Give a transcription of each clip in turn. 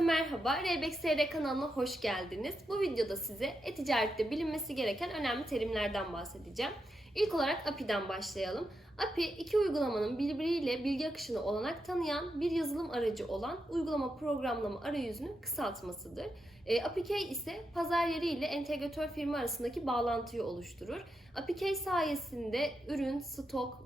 merhaba. Rebex TR kanalına hoş geldiniz. Bu videoda size e-ticarette bilinmesi gereken önemli terimlerden bahsedeceğim. İlk olarak API'den başlayalım. API, iki uygulamanın birbiriyle bilgi akışını olanak tanıyan bir yazılım aracı olan uygulama programlama arayüzünün kısaltmasıdır. E, API ise pazar yeri ile entegratör firma arasındaki bağlantıyı oluşturur. API sayesinde ürün, stok,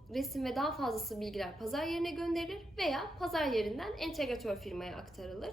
resim ve daha fazlası bilgiler pazar yerine gönderilir veya pazar yerinden entegratör firmaya aktarılır.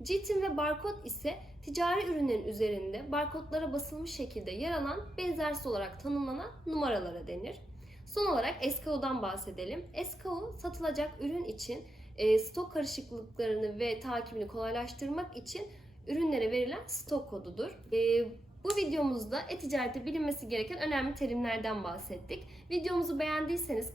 GTIM ve barkod ise ticari ürünlerin üzerinde barkodlara basılmış şekilde yer alan benzersiz olarak tanımlanan numaralara denir. Son olarak SKU'dan bahsedelim. SKU satılacak ürün için e, stok karışıklıklarını ve takibini kolaylaştırmak için ürünlere verilen stok kodudur. E, bu videomuzda e-ticarette bilinmesi gereken önemli terimlerden bahsettik. Videomuzu beğendiyseniz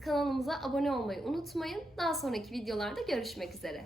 kanalımıza abone olmayı unutmayın. Daha sonraki videolarda görüşmek üzere.